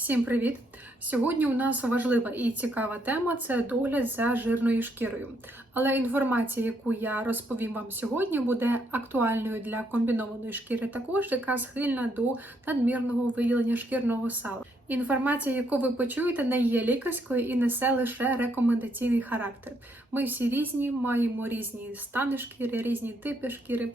Всім привіт! Сьогодні у нас важлива і цікава тема це догляд за жирною шкірою. Але інформація, яку я розповім вам сьогодні, буде актуальною для комбінованої шкіри, також яка схильна до надмірного виділення шкірного сала. Інформація, яку ви почуєте, не є лікарською і несе лише рекомендаційний характер. Ми всі різні, маємо різні стани шкіри, різні типи шкіри,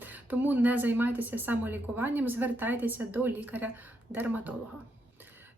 тому не займайтеся самолікуванням, звертайтеся до лікаря-дерматолога.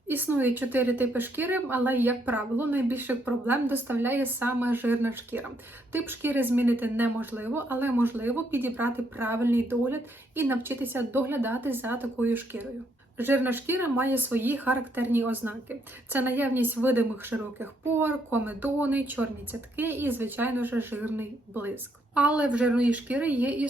Існує чотири типи шкіри, але, як правило, найбільших проблем доставляє саме жирна шкіра. Тип шкіри змінити неможливо, але можливо підібрати правильний догляд і навчитися доглядати за такою шкірою. Жирна шкіра має свої характерні ознаки: це наявність видимих широких пор, комедони, чорні цятки і, звичайно ж, жирний блиск. Але в жирної шкіри є і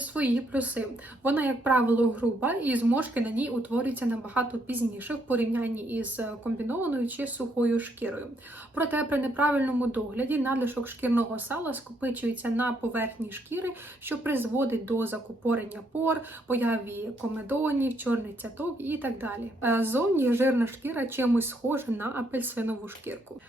свої плюси. Вона, як правило, груба, і зморшки на ній утворюються набагато пізніше в порівнянні із комбінованою чи сухою шкірою. Проте при неправильному догляді надлишок шкірного сала скопичується на поверхні шкіри, що призводить до закупорення пор, появі комедонів, чорних цяток і так далі. Е, Зовні жирна шкіра чимось схожа на апельсинову шкірку.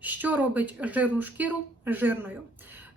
Що робить жирну шкіру жирною?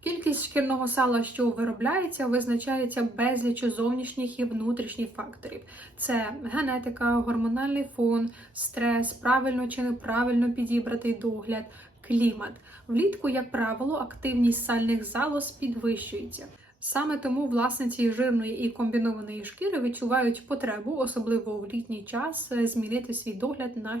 Кількість шкірного сала, що виробляється, визначається безліччю зовнішніх і внутрішніх факторів: це генетика, гормональний фон, стрес, правильно чи неправильно підібратий догляд, клімат. Влітку, як правило, активність сальних залоз підвищується. Саме тому власниці жирної і комбінованої шкіри відчувають потребу, особливо в літній час, змінити свій догляд на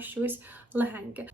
щось легеньке.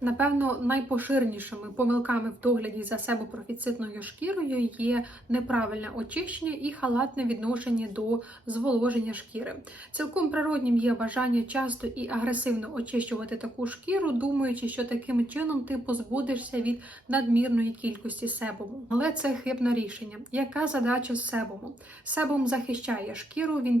Напевно, найпоширенішими помилками в догляді за себопрофіцитною шкірою є неправильне очищення і халатне відношення до зволоження шкіри. Цілком природнім є бажання часто і агресивно очищувати таку шкіру, думаючи, що таким чином ти позбудешся від надмірної кількості себуму. Але це хибне рішення. Яка задача себуму? Себум захищає шкіру, він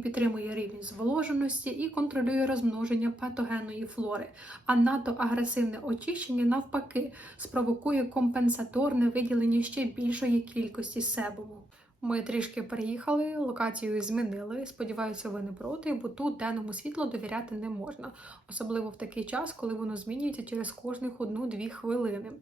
підтримує рівень зволоженості і контролює розмноження патогенної флори, а надто агресивне очищення очищення навпаки спровокує компенсаторне виділення ще більшої кількості себуму. Ми трішки переїхали, локацію змінили. Сподіваюся, ви не проти, бо тут денному світлу довіряти не можна, особливо в такий час, коли воно змінюється через кожних одну-дві хвилини.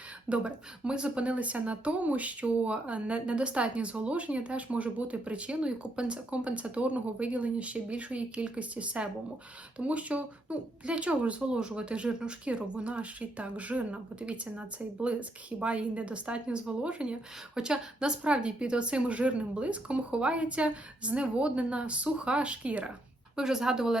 Добре, ми зупинилися на тому, що е, недостатнє зволоження теж може бути причиною компенсаторного виділення ще більшої кількості себуму. Тому що ну для чого ж зволожувати жирну шкіру? Вона ж і так жирна. Подивіться на цей блиск, хіба їй недостатньо зволоження? Хоча насправді під оцим жирним жирним блиском ховається зневоднена суха шкіра. Ми вже згадували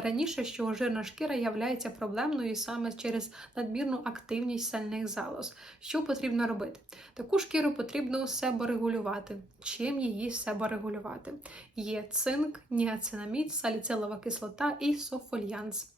раніше, що жирна шкіра є проблемною саме через надмірну активність сальних залоз. Що потрібно робити? Таку шкіру потрібно себорегулювати. Чим її себорегулювати? Є цинк, ніацинамід, саліцилова кислота і софольянс.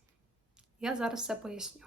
Я зараз все поясню.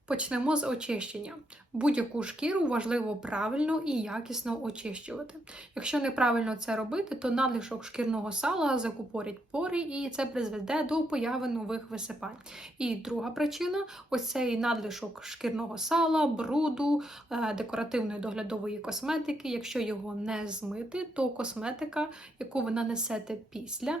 Почнемо з очищення. Будь-яку шкіру важливо правильно і якісно очищувати. Якщо неправильно це робити, то надлишок шкірного сала закупорить пори, і це призведе до появи нових висипань. І друга причина ось цей надлишок шкірного сала, бруду, е, декоративної доглядової косметики. Якщо його не змити, то косметика, яку ви нанесете після,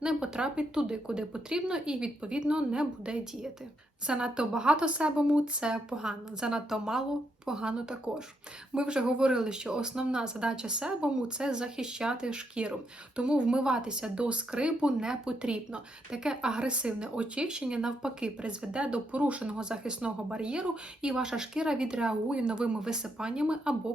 не потрапить туди, куди потрібно, і відповідно не буде діяти. Занадто багато себому це погано, занадто мало погано також. Ми вже говорили, що основна задача себому це захищати шкіру, тому вмиватися до скрипу не потрібно. Таке агресивне очищення навпаки призведе до порушеного захисного бар'єру, і ваша шкіра відреагує новими висипаннями або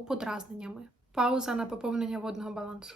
подразненнями. Пауза на поповнення водного балансу.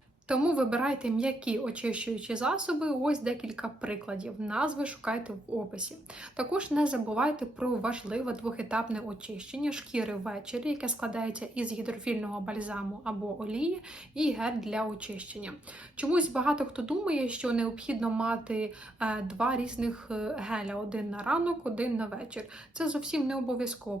Тому вибирайте м'які очищуючі засоби, ось декілька прикладів. Назви шукайте в описі. Також не забувайте про важливе двохетапне очищення шкіри ввечері, яке складається із гідрофільного бальзаму або олії, і гель для очищення. Чомусь багато хто думає, що необхідно мати е, два різних е, геля: один на ранок, один на вечір. Це зовсім не обов'язково.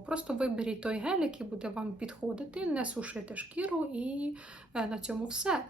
Просто виберіть той гель, який буде вам підходити, не сушити шкіру, і е, на цьому все.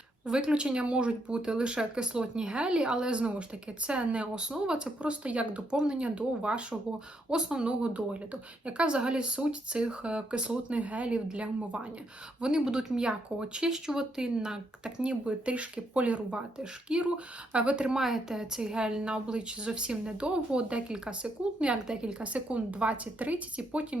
Виключення можуть бути лише кислотні гелі, але знову ж таки, це не основа, це просто як доповнення до вашого основного догляду. Яка взагалі суть цих е, кислотних гелів для вмивання? Вони будуть м'яко очищувати, так ніби трішки полірувати шкіру. Е, Ви тримаєте цей гель на обличчі зовсім недовго, декілька секунд, ну як декілька секунд, 20-30, і потім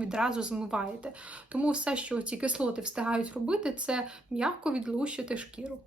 відразу змиваєте. Тому все, що ці кислоти встигають робити, це м'яко відлущити шкіру.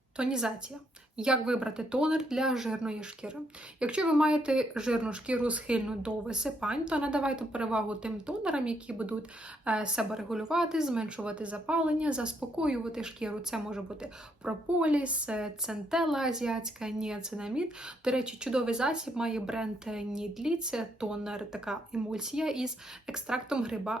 Тонізація. Як вибрати тонер для жирної шкіри? Якщо ви маєте жирну шкіру схильну до висипань, то надавайте перевагу тим тонерам, які будуть е, себе регулювати, зменшувати запалення, заспокоювати шкіру. Це може бути прополіс, е, центела азіатська, ніацинамід. До речі, чудовий засіб має бренд Нідлі. Це тонер, така емульсія із екстрактом гриба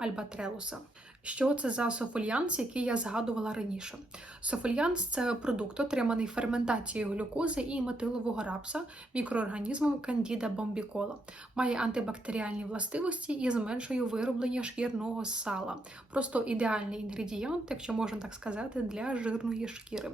альбатрелуса. Що це за софольянс, який я згадувала раніше? Софольянс це продукт, отриманий ферментацією глюкози і метилового рапса мікроорганізмом Candida bombicola. Має антибактеріальні властивості і зменшує вироблення шкірного сала. Просто ідеальний інгредієнт, якщо можна так сказати, для жирної шкіри.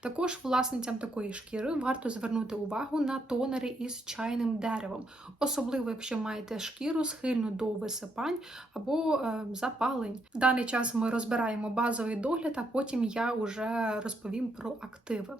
Також власницям такої шкіри варто звернути увагу на тонери із чайним деревом, особливо якщо маєте шкіру схильну до висипань або е, запалень. Даний час ми розбираємо базовий догляд, а потім я вже розповім про активи.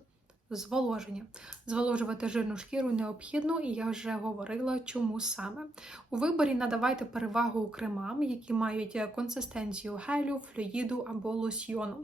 Зволоження. Зволожувати жирну шкіру необхідно, і я вже говорила, чому саме. У виборі надавайте перевагу кремам, які мають консистенцію гелю, флюїду або лосьйону.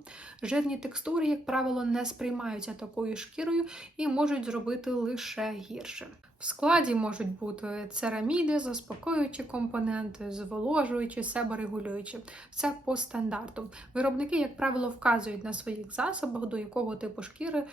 Жирні текстури, як правило, не сприймаються такою шкірою і можуть зробити лише гірше. В складі можуть бути цераміди, заспокоюючі компоненти, зволожуючі, себорегулюючі. Все по стандарту. Виробники, як правило, вказують на своїх засобах, до якого типу шкіри е,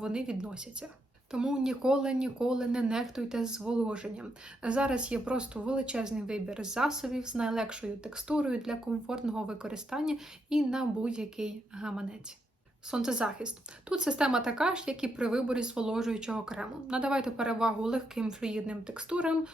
вони відносяться. Тому ніколи ніколи не нехтуйте зволоженням. Зараз є просто величезний вибір засобів з найлегшою текстурою для комфортного використання і на будь-який гаманець. Сонцезахист. Тут система така ж, як і при виборі зволожуючого крему. Надавайте перевагу легким флюїдним текстурам,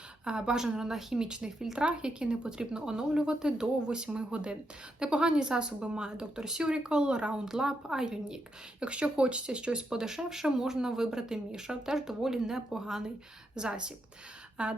бажано на хімічних фільтрах, які не потрібно оновлювати до 8 годин. Непогані засоби має Dr. Surical, Roundlab, Ionic. Якщо хочеться щось подешевше, можна вибрати Міша, теж доволі непоганий засіб.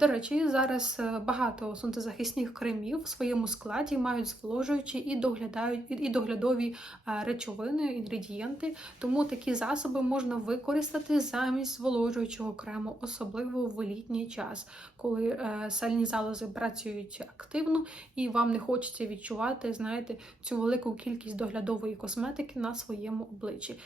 До речі, зараз е, багато сонцезахисних кремів в своєму складі мають зволожуючі і доглядають і доглядові речовини, інгредієнти. Тому такі засоби можна використати замість зволожуючого крему, особливо в літній час, коли е, сальні залози працюють активно і вам не хочеться відчувати, знаєте, цю велику кількість доглядової косметики на своєму обличчі.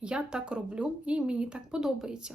Я так роблю і мені так подобається.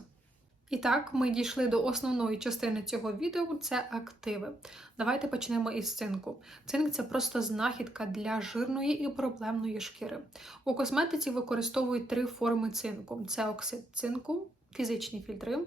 І так, ми дійшли до основної частини цього відео це активи. Давайте почнемо із цинку. Цинк це просто знахідка для жирної і проблемної шкіри. У косметиці використовують три форми цинку: це оксид цинку. Фізичні фільтри,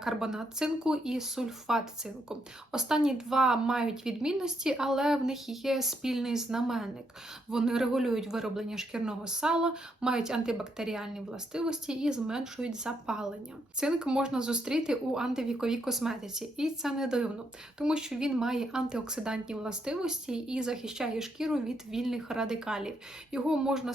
карбонат цинку і сульфат цинку. Останні два мають відмінності, але в них є спільний знаменник. Вони регулюють вироблення шкірного сала, мають антибактеріальні властивості і зменшують запалення. Цинк можна зустріти у антивіковій косметиці, і це не дивно, тому що він має антиоксидантні властивості і захищає шкіру від вільних радикалів. Його можна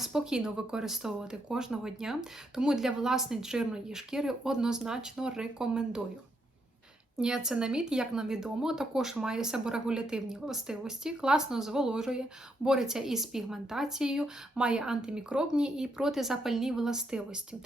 спокійно використовувати кожного дня, тому для власниць жирної шкіри однозначно рекомендую. Ніацинамід, як нам відомо, також має себорегулятивні властивості, класно зволожує, бореться із пігментацією, має антимікробні і протизапальні властивості.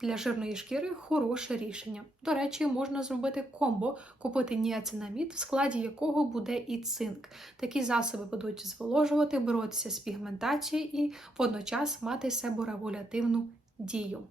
Для жирної шкіри хороше рішення. До речі, можна зробити комбо, купити ніацинамід, в складі якого буде і цинк. Такі засоби будуть зволожувати, боротися з пігментацією і водночас мати себорегулятивну дію.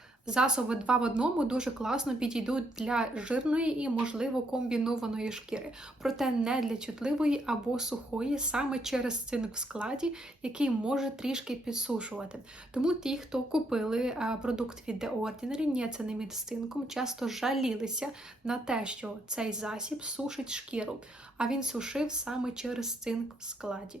Засоби два в одному дуже класно підійдуть для жирної і, можливо, комбінованої шкіри, проте не для чутливої або сухої, саме через цинк в складі, який може трішки підсушувати. Тому ті, хто купили продукт від The Ordinary, ніацинамід з цинком, часто жалілися на те, що цей засіб сушить шкіру, а він сушив саме через цинк в складі.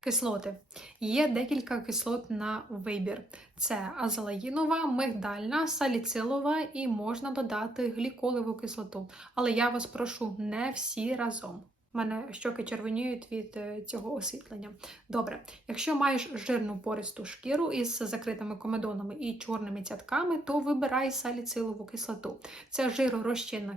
Кислоти. Є декілька кислот на вибір: це азелаїнова, мигдальна, саліцилова і можна додати гліколеву кислоту. Але я вас прошу не всі разом. У мене щоки червоніють від е, цього освітлення. Добре, якщо маєш жирну пористу шкіру із закритими комедонами і чорними цятками, то вибирай саліцилову кислоту. Це жиророзчинна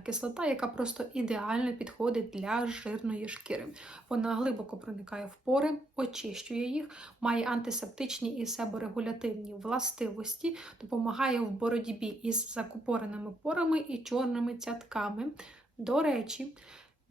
кислота, яка просто ідеально підходить для жирної шкіри. Вона глибоко проникає в пори, очищує їх, має антисептичні і себорегулятивні властивості, допомагає в боротьбі із закупореними порами і чорними цятками. До речі,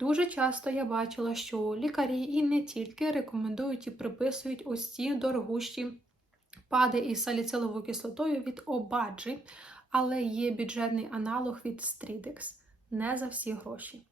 Дуже часто я бачила, що лікарі і не тільки рекомендують і приписують ось ці дорогущі пади із саліциловою кислотою від Обаджі, але є бюджетний аналог від Стрідекс. Не за всі гроші.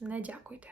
Не дякуйте.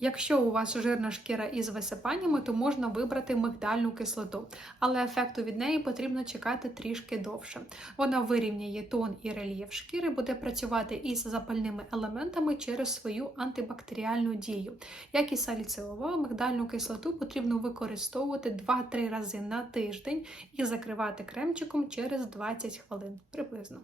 Якщо у вас жирна шкіра із висипаннями, то можна вибрати мигдальну кислоту, але ефекту від неї потрібно чекати трішки довше. Вона вирівняє тон і рельєф шкіри, буде працювати із запальними елементами через свою антибактеріальну дію. Як і саліцилова, мигдальну кислоту потрібно використовувати 2-3 рази на тиждень і закривати кремчиком через 20 хвилин приблизно.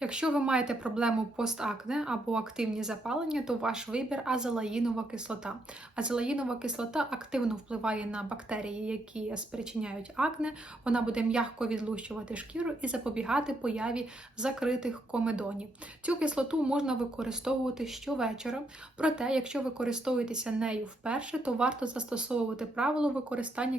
Якщо ви маєте проблему постакне або активні запалення, то ваш вибір азелаїнова кислота. Азелаїнова кислота активно впливає на бактерії, які спричиняють акне. Вона буде м'яко відлущувати шкіру і запобігати появі закритих комедонів. Цю кислоту можна використовувати щовечора. Проте, якщо ви користуєтеся нею вперше, то варто застосовувати правило використання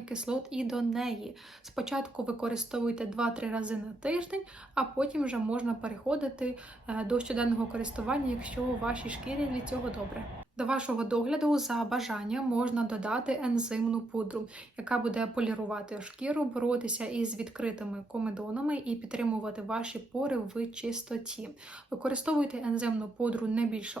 кислот і до неї. Спочатку використовуйте 2-3 рази на тиждень, а потім вже можна переходити переходити е, до щоденного користування, якщо у вашій шкірі від цього добре. До вашого догляду за бажанням можна додати ензимну пудру, яка буде полірувати шкіру, боротися із відкритими комедонами і підтримувати ваші пори в чистоті. Використовуйте ензимну пудру не більше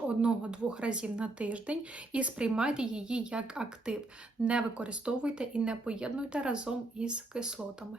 1-2 разів на тиждень і сприймайте її як актив. Не використовуйте і не поєднуйте разом із кислотами.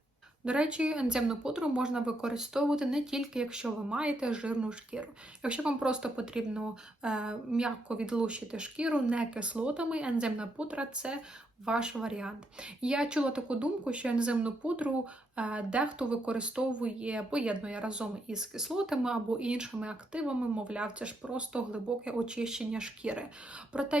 До речі, енземну пудру можна використовувати не тільки якщо ви маєте жирну шкіру. Якщо вам просто потрібно е, м'яко відлущити шкіру не кислотами, енземна пудра це ваш варіант. Я чула таку думку, що енземну пудру е, дехто використовує, поєднує разом із кислотами або іншими активами, мовляв, це ж просто глибоке очищення шкіри. Проте,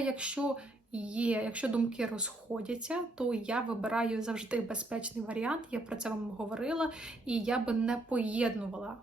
якщо є, якщо думки розходяться, то я вибираю завжди безпечний варіант. Я про це вам говорила, і я би не поєднувала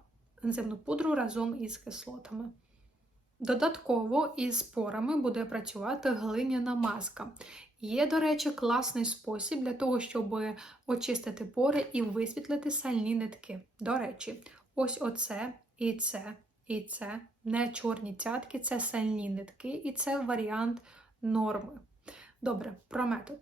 ензимну пудру разом із кислотами. Додатково із порами буде працювати глиняна маска. Є, до речі, класний спосіб для того, щоб очистити пори і висвітлити сальні нитки. До речі, ось оце і це, і це не чорні цятки, це сальні нитки, і це варіант норми. Добре, про метод.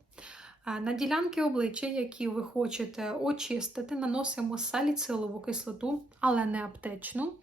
На ділянки обличчя, які ви хочете очистити, наносимо саліцилову кислоту, але не аптечну.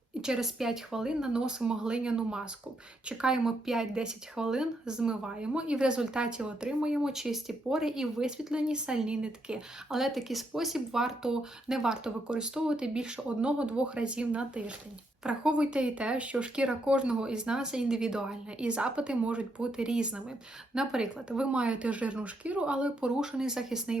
І через 5 хвилин наносимо глиняну маску. Чекаємо 5-10 хвилин, змиваємо і в результаті отримуємо чисті пори і висвітлені сальні нитки. Але такий спосіб варто, не варто використовувати більше 1-2 разів на тиждень. Враховуйте і те, що шкіра кожного із нас індивідуальна, і запити можуть бути різними. Наприклад, ви маєте жирну шкіру, але порушений захисний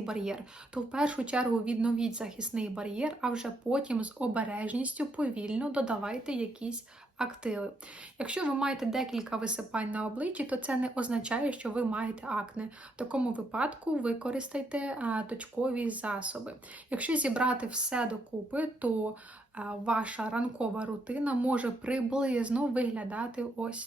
бар'єр, то в першу чергу відновіть захисний бар'єр, а вже потім з обережністю повільно додавайте якісь активи. Якщо ви маєте декілька висипань на обличчі, то це не означає, що ви маєте акне. В такому випадку використайте точкові засоби. Якщо зібрати все докупи, то ваша ранкова рутина може приблизно виглядати ось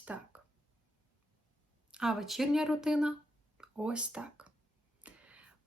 так. А вечірня рутина ось так.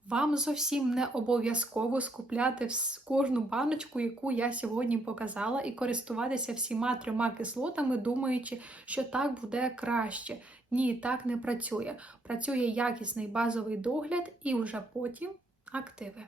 Вам зовсім не обов'язково скупляти кожну баночку, яку я сьогодні показала, і користуватися всіма трьома кислотами, думаючи, що так буде краще. Ні, так не працює. Працює якісний базовий догляд і вже потім активи.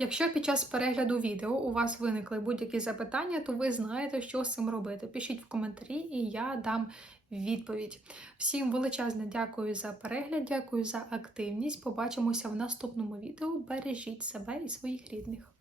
Якщо під час перегляду відео у вас виникли будь-які запитання, то ви знаєте, що з цим робити. Пишіть в коментарі, і я дам відповідь. Всім величезне дякую за перегляд, дякую за активність. Побачимося в наступному відео. Бережіть себе і своїх рідних.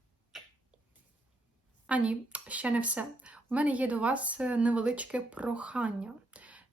А ні, ще не все. У мене є до вас невеличке прохання,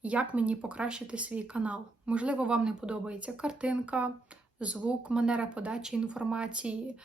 як мені покращити свій канал. Можливо, вам не подобається картинка, звук, манера подачі інформації.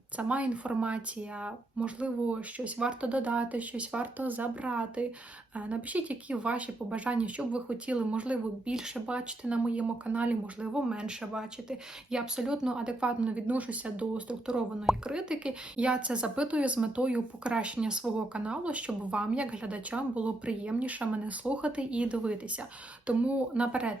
Сама інформація, можливо, щось варто додати, щось варто забрати. Е, Напишіть, які ваші побажання, що б ви хотіли, можливо, більше бачити на моєму каналі, можливо, менше бачити. Я абсолютно адекватно відношуся до структурованої критики. Я це запитую з метою покращення свого каналу, щоб вам, як глядачам, було приємніше мене слухати і дивитися. Тому наперед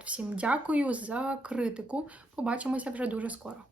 всім дякую за критику. Побачимося вже дуже скоро.